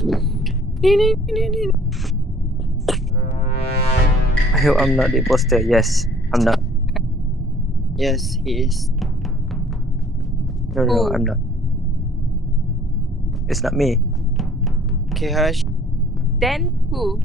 I hope I'm not the imposter. Yes, I'm not. Yes, he is. No, no, no, oh. I'm not. It's not me. Okay, Hush. Then who?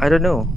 I don't know.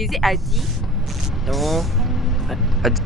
Is it Aji? No. Aj-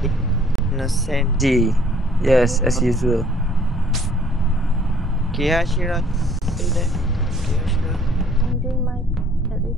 Innocent. G. Yes, as usual. Okay, Hashira. Stay there. Okay, Hashira. I'm doing my service.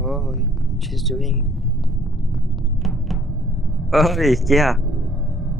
Oh, she's doing. Oh, yeah.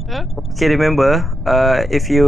Huh? Okay, remember, uh, if you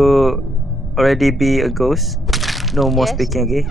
already be a ghost, no more Yes. speaking, okay?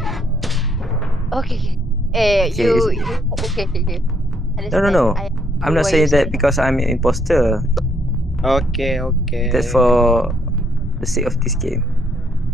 Okay. okay. Eh, Okay, you, you. Okay, okay, okay. No, no, no. I, I'm not saying that say? because I'm an imposter. Okay, okay. That's for the sake of this game.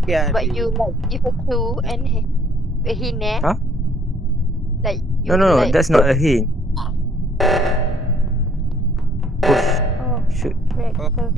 Yeah. but you like give a clue and he, he ne? Huh? Like you No, no, no, like, that's not a hint. Push. Oh, Shoot. reactor.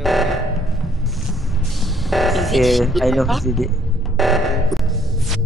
Okay, okay. I know who did it.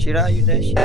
Shira, are you there? Shira?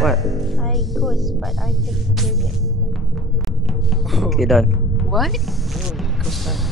What? I ghost, but I just do it. Oh, Okay, done. What? oh, ghost time.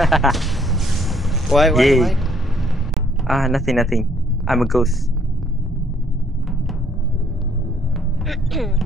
Why, why, Yay. why? Ah, nothing, nothing. I'm a ghost.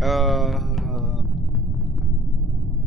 Uh,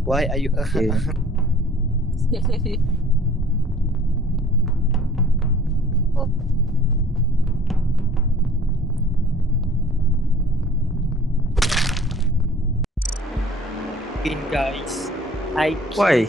why are you? in guys. I Why?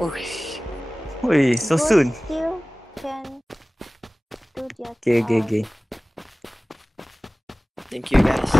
Oh, Wait, so Ghost soon? Still can do their Okay, okay, okay. thank you guys.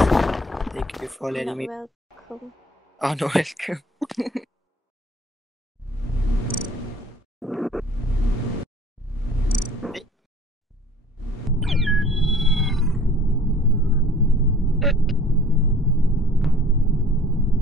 Thank you for You're letting not me. welcome. Oh no, welcome.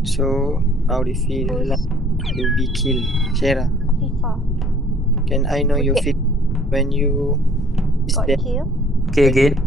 So, how do you feel Who's like to be killed? Shara, FIFA can I know your Okay. feel when you is got there killed? Okay, again.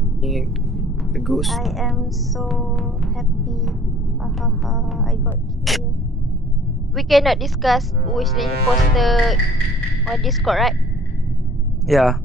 a ghost? I am so happy. Hahaha, I got killed. We cannot discuss is the imposter on Discord, right? Yeah.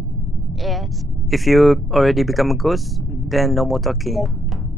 Yes. If you already become a ghost, then no more talking.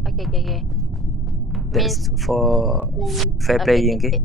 Okay, okay, okay. That's for fair Okay, playing, okay, okay?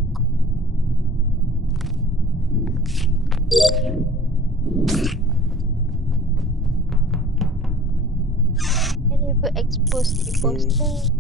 Can you put expose the imposter?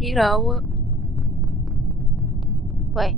Kira, what? Why?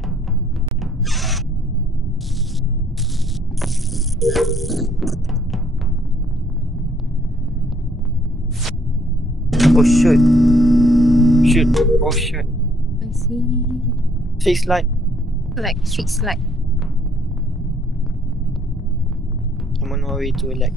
Oh shoot. Shoot. Oh shit. I see. Fix light. Like fix like I'm on my way to like.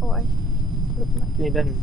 Oh, I look my Okay, done.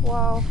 wow.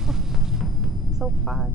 so fast.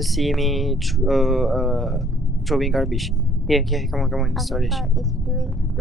See me thr- uh, uh, throwing garbage. Yeah, yeah, come on, come on, storage. Afifa is doing.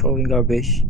Throwing garbage.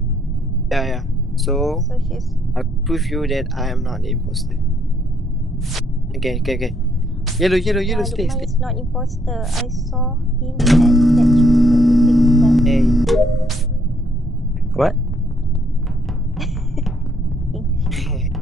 Yeah, yeah. So, So she's I'll prove you that I am not the imposter. Okay, okay, okay. Yellow, yellow, yellow, yeah, stay, Lukman stay. is not imposter. I saw him at that Hey. What?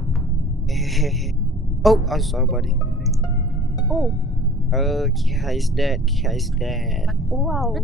oh, I saw buddy. Oh, Oh, Kia is dead. Kia is dead. wow.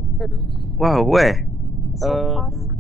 Wow, where? So Um, fast.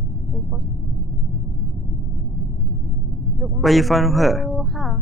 Lukman, Where you found her? you- Huh?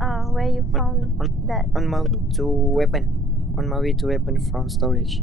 Ah, where you found that? On my way to weapon. On my way to weapon from storage.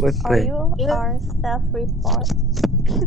Or Weapon. you are self-report?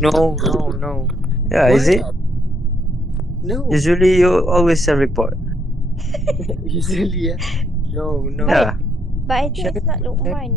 No, no, no. Yeah, is it? No. Usually you always self-report. Usually, yeah. No, no. Yeah. But I think Shall it's not Lukman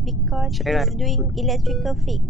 because Shall I- he's doing electrical fix.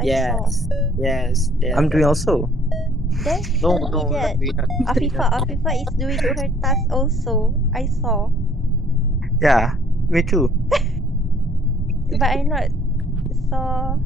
I Yes. Yes. yes. I'm doing also. saw. Then No, tell no, that not we not. Afifa, Afifa is doing her task also. I saw. Yeah, me too. But I not saw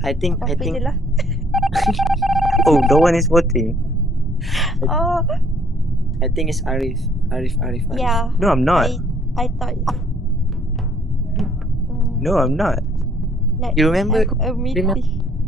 I think. I think. Oh, the one is voting. Oh, I think it's Arif. Arif. Arif. Arif. yeah. No, I'm not. I I thought. No, I'm not. let's You remember? have a meeting.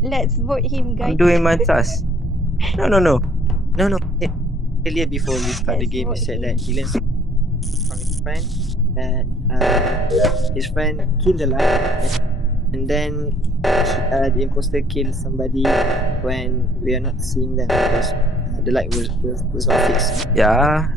Let's vote him, guys. I'm doing my task. No, no, no. No, no. eh, Earlier before we start the Let's game, he said him. that he learns from his friend that uh, his friend killed the light, and then uh, the imposter killed somebody when we are not seeing them because uh, the light was was, was not fixed. Yeah,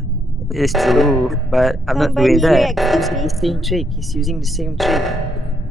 it's true, but I'm not doing that. reactor, Using the same trick. He's using the same trick.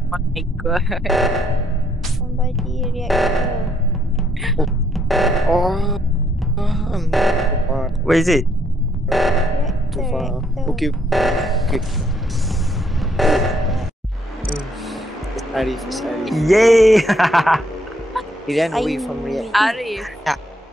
Oh my god. Somebody reactor. Oh. Um. Where is it? Reactor. Too far. reactor. Okay. Okay. It's Arif. It's Arif. Yay! He ran I away from knew react. it. Arif.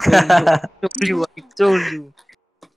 told you. I told you.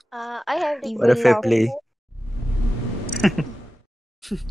Uh, I have the what a fair play.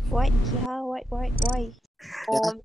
What? Yeah, what? What? Why? Um,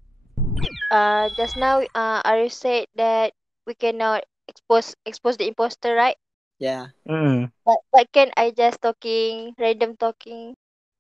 uh, just now, uh, Arif said that we cannot expose expose the imposter, right? Yeah. Mm. But but can I just talking random talking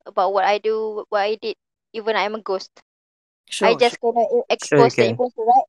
about what I do, what I did, even I'm a ghost. Sure. I just sure. gonna e- expose the can. imposter, right?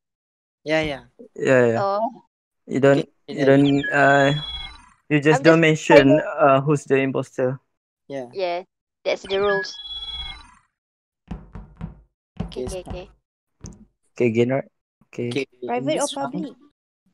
Yeah, yeah. Yeah, yeah. Oh, You don't. Okay, You don't. Uh, you just I'm don't just mention uh who's the imposter. Yeah. yeah, that's the rules. Okay, Okay, okay, start. okay. Okay. Okay. Okay. Private or this round- public?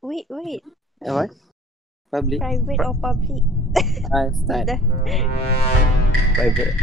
Wait, wait. Uh, what? Public. Private or public? Uh, start. Private.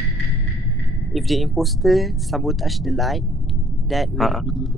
If the imposter sabotage the light, that will Uh-uh. be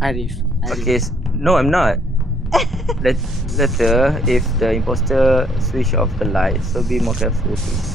Arif. Arif. Okay. No, I'm not. Let later, if the imposter switch off the light, so be more careful. Please.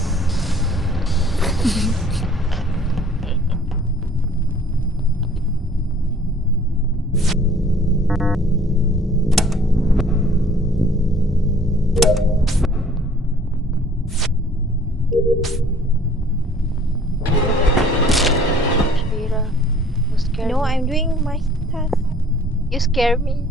You scare me.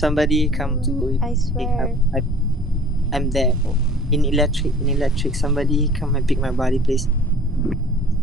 Somebody come to I pick up. swear. I, I'm there. In electric, in electric, somebody come and pick my body, please.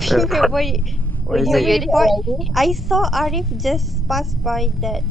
Wait, Where is Wait, it? You what? already? I saw Arif just pass by that.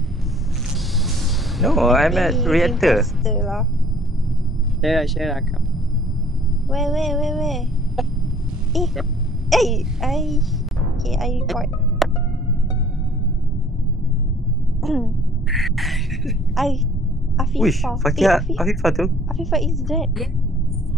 No, I'm at reactor. imposter lah. Shara, Shara, come. Where, where, where, where? Eh, eh, I. Okay, I record. I. Afifa. Wish, Eh, Fakia, Afi- Afifa tu. Afifa is dead. Yeah.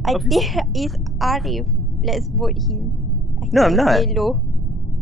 I think it's Arif. Let's vote him. I No, I'm not. Yellow.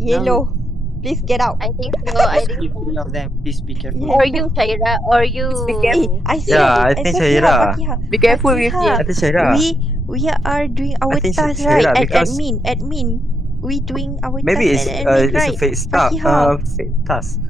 Yellow. Please get out. I think so. I think three of them, please be careful. Yeah. Or you, Shaira, or you. Be Eh, careful. I see. Yeah, I think Fakiha. Be careful with it. I think Syahira. We we are doing our task right at because- admin. Admin. We doing our Maybe task it's at uh, it's a fake. Fakiha. Uh, fake task.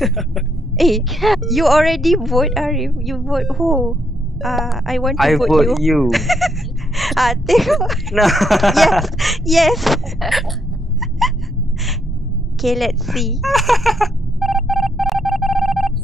Eh, you already vote Arif. You vote who? Uh, I want to I vote, vote you. you. Ah, tengok. no. yes, yes. okay, let's see.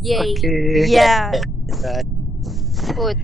Yay. Okay. Yeah. Good.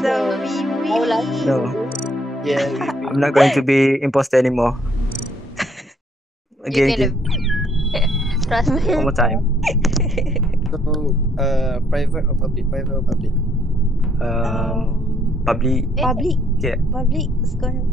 So we win. No, Yeah, we, we, I'm not going to be imposter anymore. Again, You're again. Trust me. One more time. so, uh, private or public? Private or public? Um, Um, public. public. Okay. Public is gonna.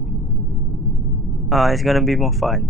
Uh, it's gonna be more fun.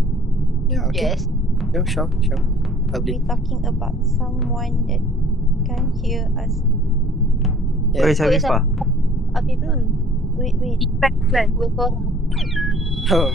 Yeah, okay. Yes. Sure, sure, sure. Public. We're talking about someone that can't hear us. Yeah. Who is Afifa? Okay, Hmm. Wait, wait. Ikan, ikan. we go. Oh.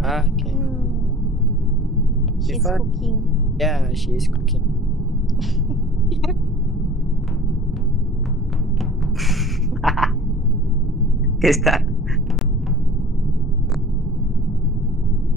Ah, okay. Hmm. She's cooking. Yeah, she is cooking. is that?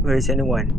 Where is anyone?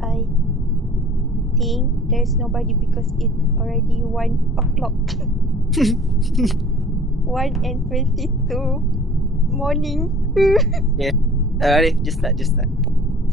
I think there's nobody because it's already one o'clock. one and twenty-two morning. yeah. Alright, just that, just that.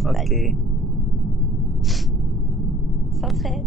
Okay. So sad.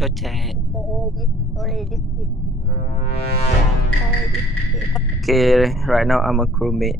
Cocet. Already, already skip. Yeah, already. skip. Okay, right now I'm a crewmate.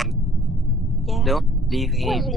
Yeah. Don't leave him.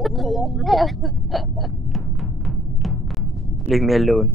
Leave me alone.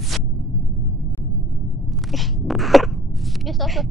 You saw so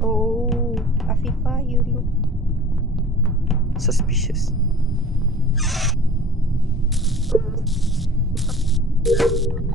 Oh, Afifa, you look. Suspicious.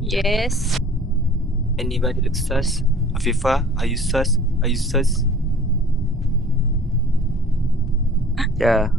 Yes. Anybody look sus? Afifa, are you sus? Are you sus? Yeah.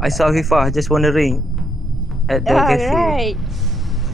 I saw Fifa just wandering at the Ah, cafe right.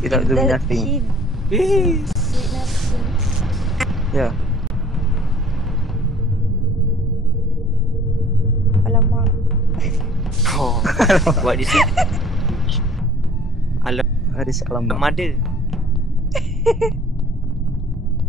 without doing That- nothing. She nothing. Yeah. Oh, what is it? Ada alamat. Alam ada.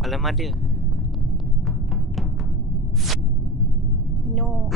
Alam ada. No.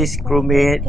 Please, crewmate.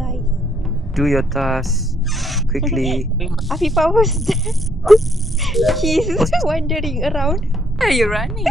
Do your task quickly. Afifa was there. He's wandering around. Where are you running?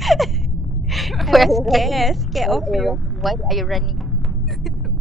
I Where was you scared, scared of you. Why are you running?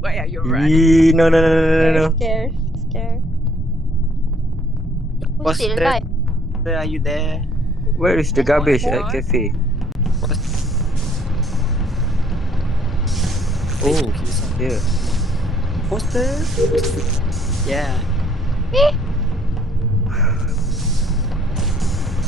Why are you running? Yee, no, no, no, no, no, no. Scared, scared, scared. Who's What's still alive? Where are you there? Where is the garbage at What? cafe? Oh, Oh, here. poster. Yeah.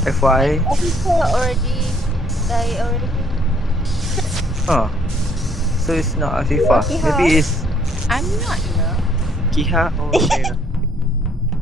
FY. People already die already. Huh. So it's not Afifa. Afifa. Maybe it's I'm not you know. Kiha. or Sarah.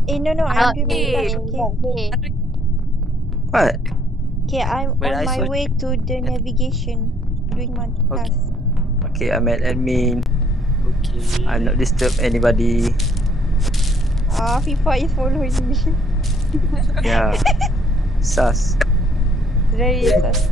Eh, no, no, Ah, I'm doing my eh. okay? Okay. what? Okay, I'm When on I my way to the navigation. Doing my Okay. task. Okay, I'm an admin. Okay. I'm not disturb anybody. Ah, FIFA is following me. Yeah. Sus. Very sus.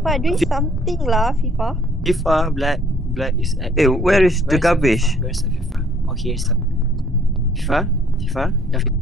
FIFA doing something lah, FIFA. Afifa, Black. Black is at. Hey, where is the Where's garbage? Where's Afifa? Oh, here's Afifa. Afifa. Afifa.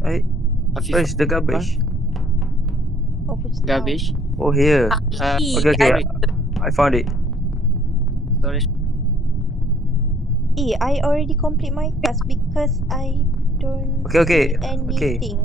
Hey, Afifa. where is the garbage? Oh. Garbage. Oh, here. Uh, Okay, okay. I found it. storage. Eh, I already complete my task because I don't Okay, okay, see okay. anything.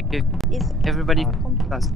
Okay, It's everybody complete. task.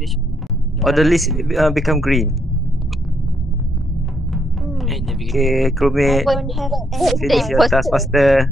Finish. Oh, the list uh, become green. Hmm. Okay, I crewmate. don't have any. Finish your task faster.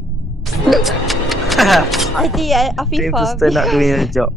I think I, the Afifa. imposter not doing the job.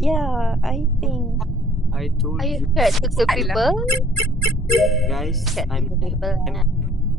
Yeah, I think. I told Are you you scared to kill I people? guys, Scared to I'm kill people. I'm-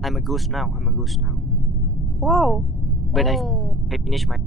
I'm a ghost now. I'm a ghost now. Wow, But I oh. I finished my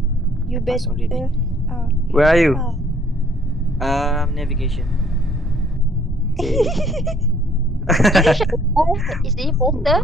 you task better. already. Ah, Where are you? ah. Um, navigation. Is the imposter?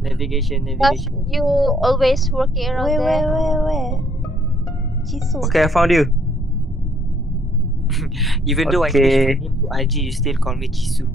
Navigation, Because navigation. you always working around where, there. where, where, where? Jisoo. okay, I found you. Even though I Okay. changed my name to IG, you still call me Jisoo.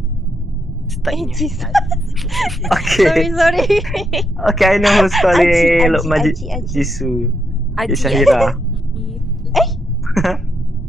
Stuck in Eh, your head. Okay. Sorry, sorry. Okay, I know who's calling Aji, Lok Aji, Majid Aji, Aji. Jisoo. Aji, It's Syahira.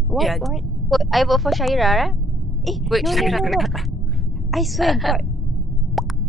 What, Yeah. what? Wait, I vote for Shaira, right? Eh, Wait, no, no, no, no. I swear God.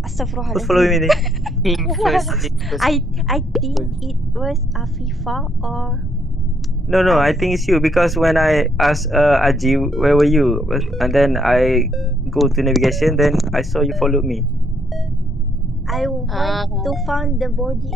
Who's Astaghfirullahaladzim. following me then? First, first. I I think it was Afifa or No, no, I think it's you because when I asked uh, Aji, where were you? And then I go to navigation, then I saw you followed me. I want Ah. to find the body.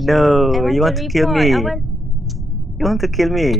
No, want you want to kill me. Want You want to kill me?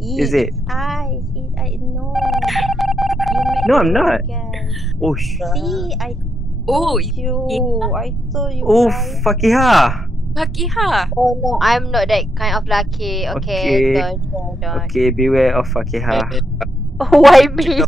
Is it? It's eyes. I no. No, I'm not. guess. Oh sh. See, I Oh, you. I told you. Oh guys. Fakiha. Fakiha. Oh no, I'm not that kind of lucky. Okay. Okay, don't, don't, don't. Okay, beware of Fakiha. Why me?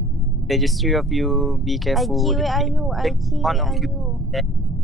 Registry of you, be IG, careful. where are you? IG, where are you.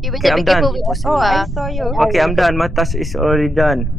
Okay, I'm done. Oh. I saw you. Okay, I'm done. My task is already done.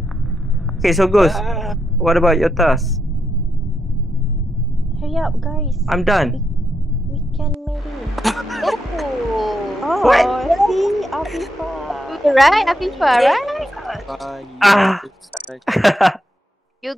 Okay, so Ghost, Ah, what about your task? Hurry up, guys. I'm done. We can marry. Oh. Oh, What? see, Afifa. Right, Afifa, right? ah, you Ah.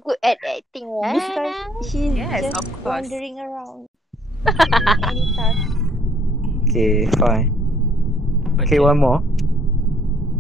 good at acting, right? Because she's Yes, just of course. wandering around. Okay, fine. Okay, one more.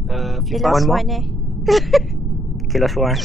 Uh, The last One more? one eh. Okay, last one.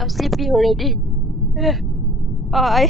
I'm sleepy already. Oh, I...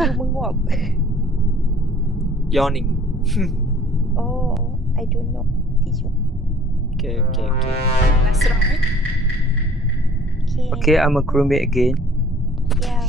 you menguap. Yawning. Oh, I don't know. Teach me. Okay, okay, okay. Last round? Okay. Okay, I'm a crewmate again. Yeah.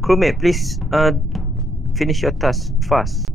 Crewmate, please uh finish your task fast.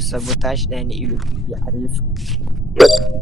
Sabotage then it will be Arif.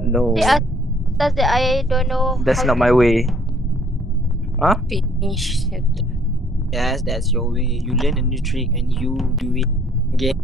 No, The atas that I don't know. that's not my way. Huh? Finish. Yes, that's your way. You learn a new trick and you do it again.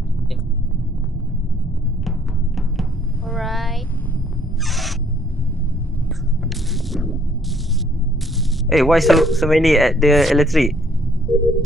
Hey, why so so many at the electric?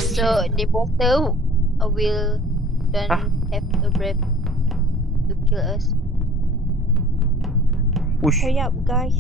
So the imposter uh, will don't Ah. have a breath to kill us. Whoosh. Hurry up, guys.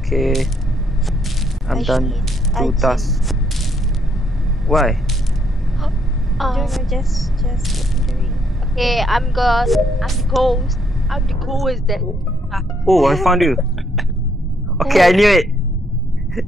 Okay. I'm I done should- two I tasks. Why? Don't Uh, know, just, just wondering. okay, I'm ghost. I'm the ghost. I'm the ghost that. Oh, I found you. Okay, I knew it.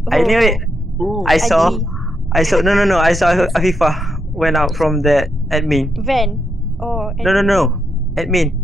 I knew it. Ooh, I saw. Aji. I saw. No, no, no. I saw Afifa went out from the admin. Van. Oh, No, no, no. Admin.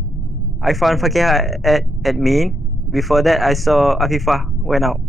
I found Fakiha at admin. Before that, I saw Afifa went out.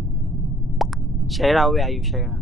Shaira, where are you, Shaira?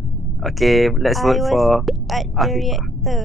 Okay, let's I vote was- for. At the Afifa. reactor.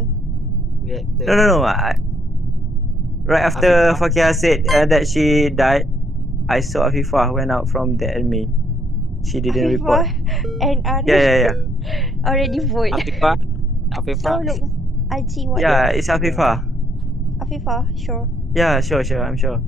Reactor. No, no, no. I, right after Afifa. Fakiha said uh, that she died, I saw Afifa went out from the admin. She didn't report. And Arif Yeah, yeah, yeah. already vote. Afifa. So Afifa. look, Aji, what? Yeah, it's Afifa. Afifa, sure. Yeah, sure, sure. I'm sure.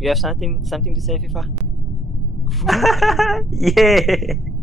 You have something something to say, Afifa? yeah.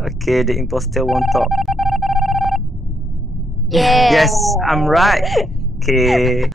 Okay, the imposter won't talk. Yeah. Yes, I'm right. Okay.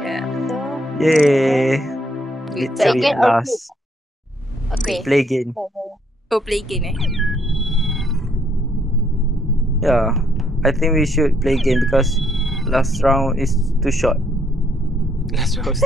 Yeah. so, Yay. Wait, Victory Second at or last. Okay. Play again. Oh, play again, eh? Yeah. I think we should play again because last round is too short. Let's roast.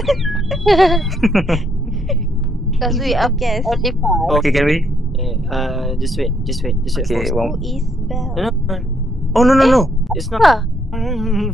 Because we to are guess. only five. Okay, can we? Okay, uh, just wait, just wait, just wait. Okay, one. Who is Belle? No, no, no, Oh no no no. it's not. Huh.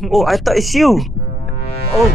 Oh, I thought it's you. Oh.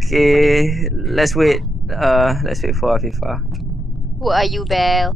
Okay, let's wait. Uh, let's wait for Afifa. Who are you, Belle?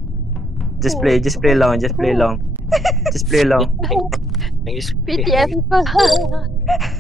Just play, just play long, just play long. Just play long. Pity Afifa.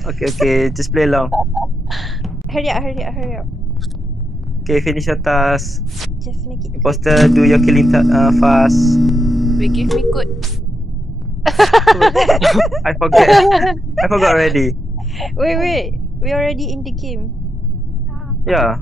Okay, okay, just play long. Hurry up, hurry up, hurry up. Okay, finish your task. Just make it. Imposter, do your killing ta- uh, fast. We give me code. I forget. I forgot already. Wait, wait. We already in the game. Yeah.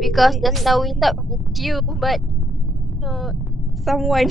Because Wait, just wait. now we thought it's you, but uh, Someone.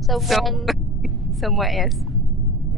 someone. Someone else.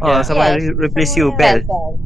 Oh, Yeah. someone Yes, re- replace you, someone Bell.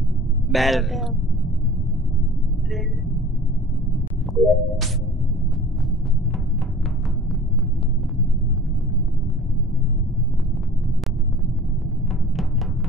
Bell. Belle.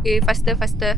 Okay, faster, faster.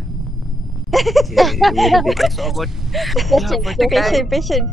Okay, wait a bit. I saw about Patient, Patient, patient.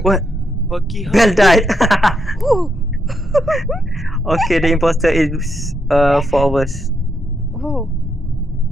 What? Fakiha. Bell died. Okay, the imposter is uh four of us. Oh.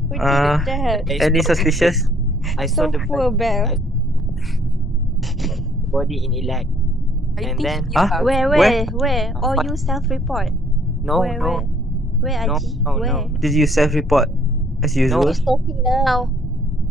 Who Uh, that? Any suspicious? I saw So the poor Belle. body in elect. I And then- Huh? Where, Where? where, where? Or what? you self-report? No, where, no, where? Where, No, Aji? no, where? no. Did you self-report as usual? Who's talking now?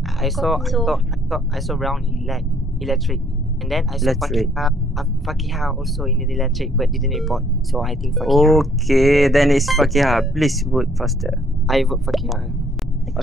I saw, I So- saw, I saw, I saw brown in elect, electric, and then I saw Electric. Fakiha, uh, Fakiha also in the electric, but didn't report. So I think Fakiha. Okay, then it's Fakiha. Please vote faster. I vote Fakiha.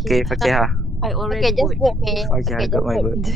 Okay, Fakiha. I already Okay, just vote. vote me. Fakiha Okay, got just my vote. vote.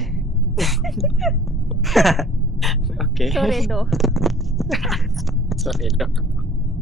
Okay. Sorry, no. Sorry. no.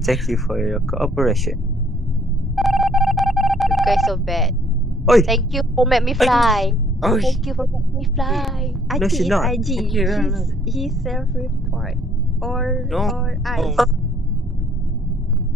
Thank you for your cooperation. Guys so bad. Oi! Thank you for make me fly. Oh, sh- Thank you for make me fly. I No, think it's not. Aji. Okay. He's, he's self-report. Or, No. or I. No.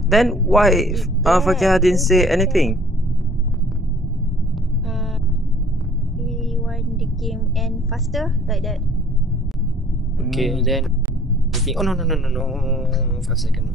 Then why uh, Fakiha didn't say anything? Mm, we want the game end faster like that. okay, Hmm. then. Oh no no no no no. Five second.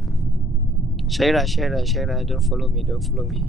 Shaira, Shaira, Shaira, don't follow me, don't follow me.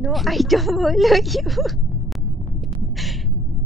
No, I don't follow you.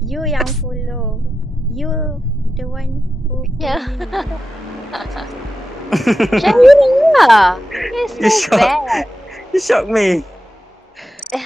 you yang follow. You the one who Yeah. me. Shaira! You're You bad. You shocked me.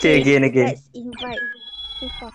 Okay, again, again. Let's invite people.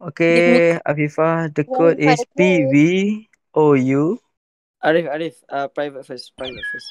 Okay, Afifa, the code is the code. PVOU. Arif, Arif, uh, private first, private first.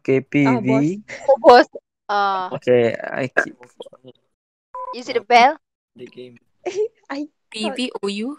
Okay, Ah, boss. PV. Oh, boss. Uh, Okay, I keep. you see the bell? The game. PV or you?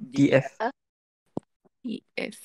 DF. EF.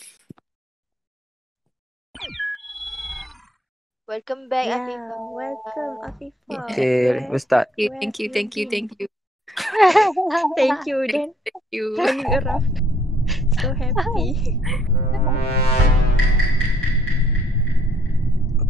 Welcome back, yeah, Afifa. welcome Afifa. Okay, let's start. Okay, Where thank you, thank you, thank you, Thank you then. thank you. So happy.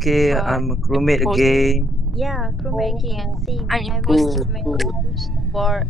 Okay, Uh, I'm a crewmate post- again. Yeah, crewmate yeah. again. Same. I'm I'm imposter. crewmate. For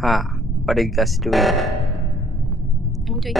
Ha, what are you guys doing? I'm doing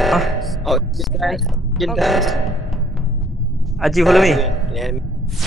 Oh, this guy, this guy. Aji, follow me. Yeah,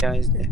yeah, is there.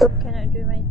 Oh, cannot do my.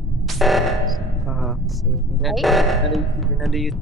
So- Another, another, another user.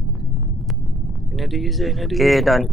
Another user, another Okay, user. done.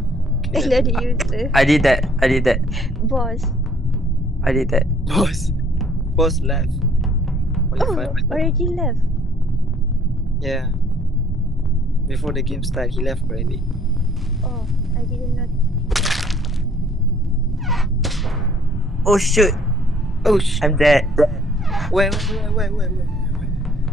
Okay, Let user. I did that. I did that. Boss. I did that. Boss. Boss left. Only Oh, five. already left. Yeah. Before the game start, he left already. Oh, I didn't know. Oh shoot, Oh sh! I'm dead. Wait, wait, wait, wait, wait, wait.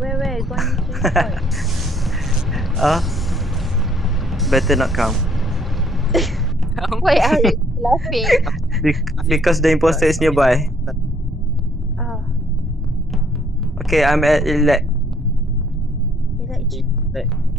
Where, where? Gone to report. Ah, better not come. why are you laughing? Be- because the imposter is nearby. Oh, Okay, I'm at elect.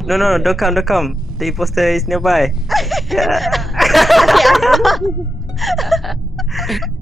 No, no, no, don't come, don't come. The imposter is nearby.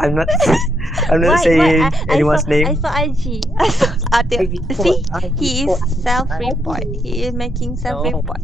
I'm not. I'm not Why- why? saying I- I anyone's saw, name. I saw IG. I saw Adil. See, he is self-report. He is making self-report.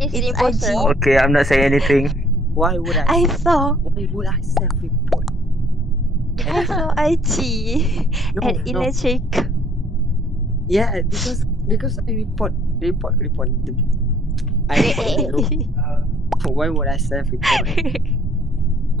It's It's. IG. Okay, I'm not saying anything. Why would I? I saw. Why would I self-report? I saw IG No, at no. electric. Yeah, because because I report, report, report. The, I report the. Why would I self-report?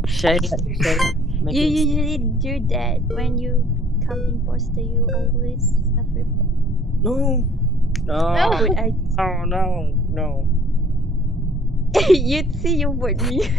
Share that, share that. Make you it- usually do that when you become imposter. You always self-report. No. No. Would I? No, no, no. You'd see you would me.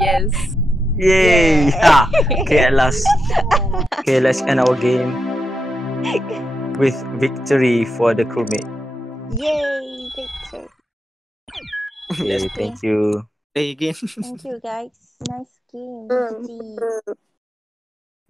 Yes. Yay! Ha! Okay, at last. Okay, let's end our game with victory for the crewmate. Yay, victory! Okay, thank you. Play again. Thank you guys. Nice game. See.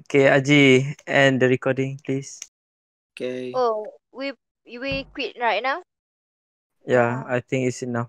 Okay, Aji, end the recording, please. Okay. Oh, we we quit right now. Yeah, I think it's enough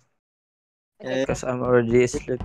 Uh, because I'm already asleep.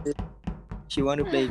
she want to play.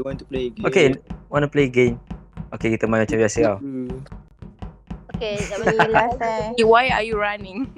You want to play game. Okay, wanna play game? Okay, kita main macam biasa tau. Okay, tak boleh. Last eh. Why are you running?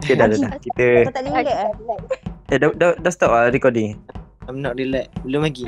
Okay dah dah dah. Kita Kau tak relax eh? dah dah, dah stop lah recording. I'm not relax. Belum lagi.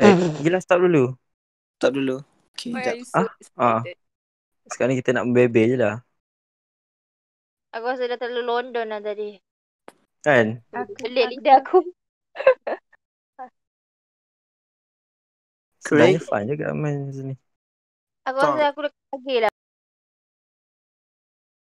Eh gila stop dulu. Stop dulu. Okay, Why jap. so Ah, ah. Sekarang ni kita nak membebel je lah. Aku rasa dah terlalu London lah tadi. Kan? Pelik lidah aku. Sebenarnya fun juga main sini. Aku rasa aku dah lagi lah.